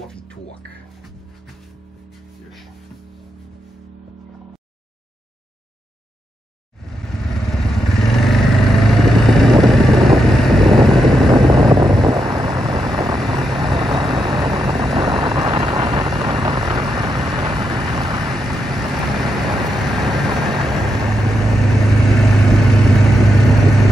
be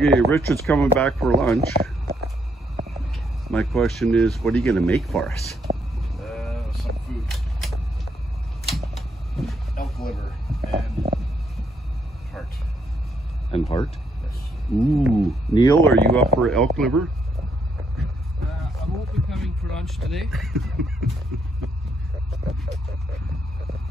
Okay, Richard's coming back for lunch. My question is, what are you going to make for us? Uh, some food. Elk liver and heart. And heart? Yes. Ooh, Neil, are you up for elk liver? Uh, I won't be coming for lunch today.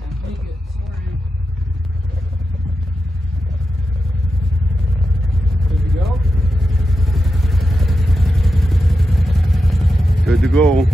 Can't make it, sorry. Good to go? Good to go.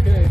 Okay.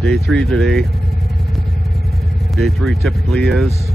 Day three today. Day three typically is.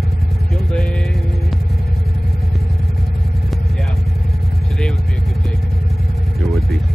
Kill day. Yeah, today would be a good day. It would be.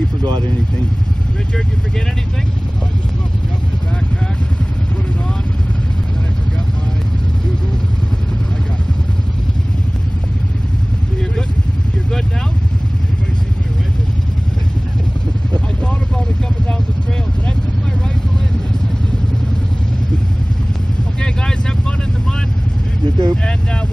He forgot anything. Richard, you forget anything?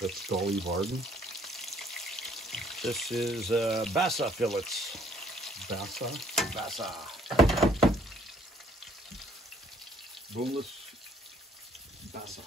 That's Dolly Varden. This is uh, Basa fillets. Basa. Basa. Boneless Basa.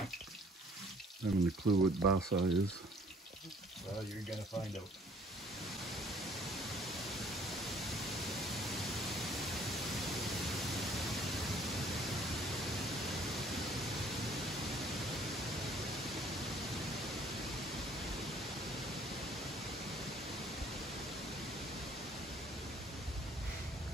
I haven't a clue what Basa is. Well, you're gonna find out.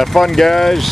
Have fun, guys.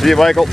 See you, Michael.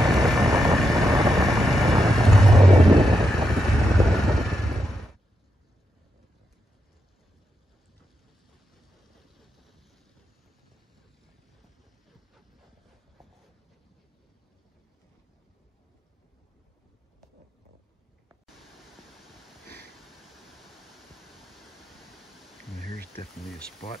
lovely spot.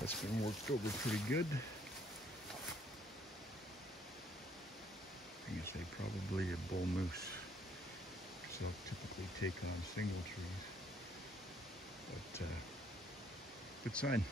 That's been worked over pretty good. I guess they probably a bull moose. So I'll typically take on single trees. But uh, good sign.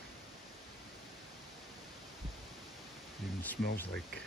Even smells like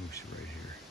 moose right here.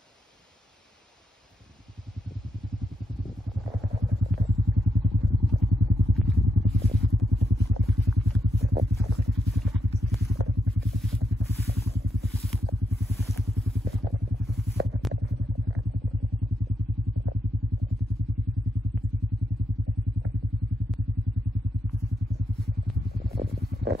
Thank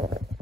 you.